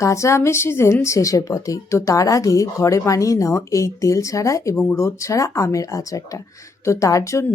কাঁচা আমের সিজন শেষের পথেই। তো তার আগে ঘরে বানিয়ে নাও এই তেল ছাড়া এবং রোদ ছাড়া আমের আচারটা। তো তার জন্য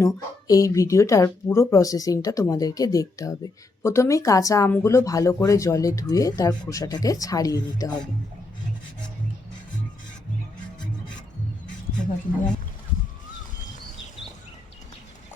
এই ভিডিওটার পুরো প্রসেসিংটা তোমাদেরকে দেখতে হবে। প্রথমেই কাঁচা আমগুলো ভালো করে জলে ধুয়ে তার খোসাটাকে ছাড়িয়ে নিতে হবে।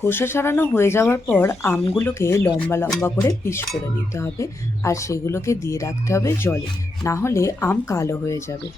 খোসা ছাড়ানো হয়ে যাওয়ার পর আমগুলোকে লম্বা লম্বা করে পিস করে নিতে হবে আর সেগুলোকে দিয়ে রাখতে হবে জলে। না হলে আম কালো হয়ে যাবে।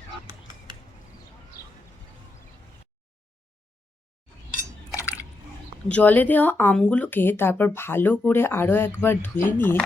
জলে দেওয়া আমগুলোকে তারপর ভালো করে আরও একবার ধুয়ে নিয়ে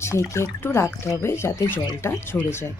ছেঁকে একটু রাখতে হবে যাতে জলটা ঝরে যায়।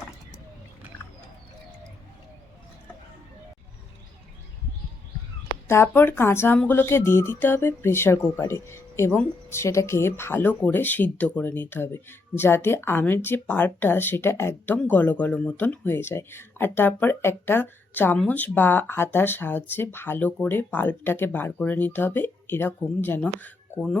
তারপর কাঁচা আমগুলোকে দিয়ে দিতে হবে প্রেশার কুকারে এবং সেটাকে ভালো করে সিদ্ধ করে নিতে হবে যাতে আমের যে পার্পটা সেটা একদম গলগল গলো মতন হয়ে যায়। আর তারপর একটা চামচ বা হাতার সাহায্যে ভালো করে পাল্পটাকে বার করে নিতে হবে। এরকম যেন কোনো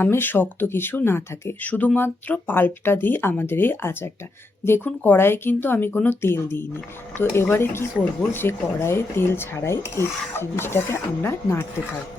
আমের শক্ত কিছু না থাকে। শুধুমাত্র পাল্পটা দিই আমাদের এই আচারটা। দেখুন কড়াইয়ে কিন্তু আমি কোনো তেল দিইনি। তো এবারে কি করব যে কড়াইয়ে তেল ছাড়াই এই জিনিসটাকে আমরা নাড়তে থাকব।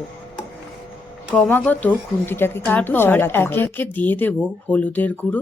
ক্রমাগত খুন্তিটাকে কিন্তু তারপর একে একে দিয়ে দেব হলুদের গুঁড়ো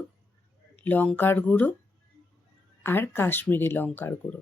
লঙ্কার গুঁড়ো আর কাশ্মীরি লঙ্কার গুঁড়ো।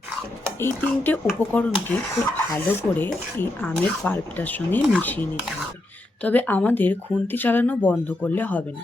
এই তিনটে উপকরণকে খুব ভালো করে এই আমের পাল্পটার সঙ্গে মিশিয়ে নিতে হবে। তবে আমাদের খুন্তি চালানো বন্ধ করলে হবে না।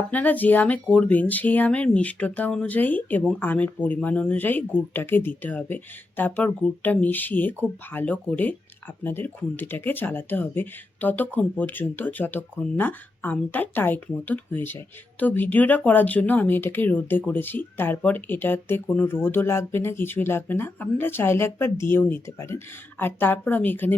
আপনারা যে আমে করবেন, সেই আমের মিষ্টতা অনুযায়ী এবং আমের পরিমাণ অনুযায়ী গুড়টাকে দিতে হবে। তারপর গুড়টা মিশিয়ে খুব ভালো করে আপনাদের খুন্তিটাকে চালাতে হবে। ততক্ষণ পর্যন্ত, যতক্ষণ না আমটা টাইট মতন হয়ে যায়। তো ভিডিওটা করার জন্য আমি এটাকে রোদে করেছি। তারপর এটাতে কোনো রোদও লাগবে না, কিছুই লাগবে না। আপনারা চাইলে একবার দিয়েও নিতে পারেন। আর তারপর আমি এখানে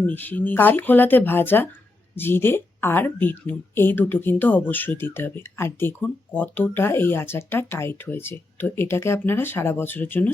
মিশিয়ে নিই কাঠখোলাতে ভাজা জিরে আর বিট নুন। এই দুটো কিন্তু অবশ্যই দিতে হবে। আর দেখুন কতটা এই আচারটা টাইট হয়েছে। তো এটাকে আপনারা সারা বছরের জন্য